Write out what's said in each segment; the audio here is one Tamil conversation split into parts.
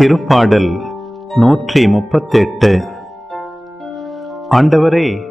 திருப்பாடல் நூற்றி முப்பத்தெட்டு. ஆண்டவரே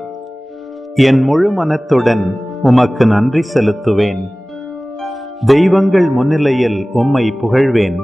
என் முழு மனத்துடன் உமக்கு நன்றி செலுத்துவேன். தெய்வங்கள் முன்னிலையில் உம்மை புகழ்வேன்.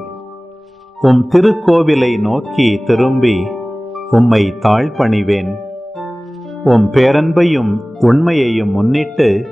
உம் திருக்கோவிலை நோக்கி திரும்பி உம்மை தாழ்பணிவேன். உம் பேரன்பையும் உண்மையையும் முன்னிட்டு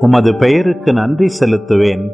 உமது பெயருக்கு நன்றி செலுத்துவேன்.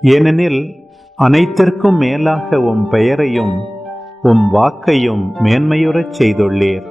ஏனெனில் அனைத்திற்கும் மேலாக உம் பெயரையும் உம் வாக்கையும் மேன்மையுறச் செய்துள்ளீர்.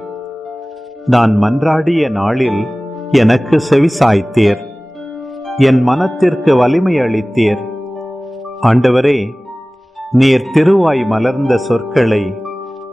நான் மன்றாடிய நாளில் எனக்கு செவிசாய்த்தீர். என் மனத்திற்கு வலிமை அளித்தீர். ஆண்டவரே நீர் திருவாய் மலர்ந்த சொற்களை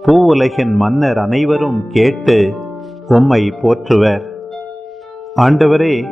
பூவுலகின் மன்னர் அனைவரும் கேட்டு உம்மை போற்றுவர். ஆண்டவரே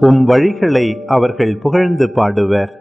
உம் வழிகளை அவர்கள் புகழ்ந்து பாடுவர்.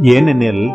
ஏனெனில்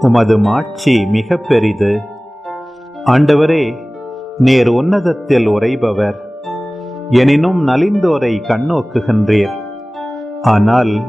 உமது மாட்சி மிக பெரிது. ஆண்டவரே நேர் உன்னதத்தில் உரைபவர் எனினும் நலிந்தோரை கண்ணோக்குகின்றீர். ஆனால்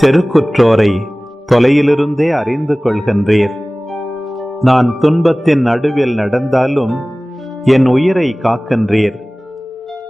செருக்குற்றோரை தொலையிலிருந்தே அறிந்து கொள்கின்றீர். நான் துன்பத்தின் நடுவில் நடந்தாலும் என் உயிரை காக்கின்றீர்.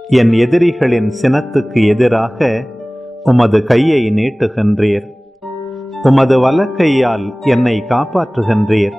என் எதிரிகளின் சினத்துக்கு எதிராக உமது கையை நீட்டுகின்றீர். உமது வலக்கையால் என்னை காப்பாற்றுகின்றீர்.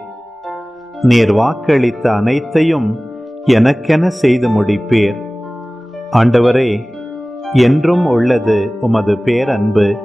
நீர் வாக்களித்த அனைத்தையும் எனக்கென செய்து முடிப்பீர். ஆண்டவரே என்றும் உள்ளது உமது பேரன்பு.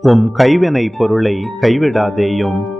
உம் கைவினை பொருளை கைவிடாதேயும்.